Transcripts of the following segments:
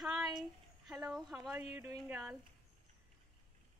Hi. Hello. How are you doing, all?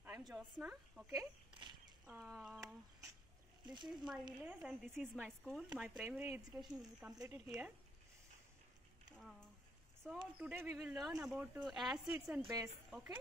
I'm Jyothsna. Okay. Uh, this is my village and this is my school. My primary education will be completed here. Uh, so today we will learn about uh, acids and base. Okay.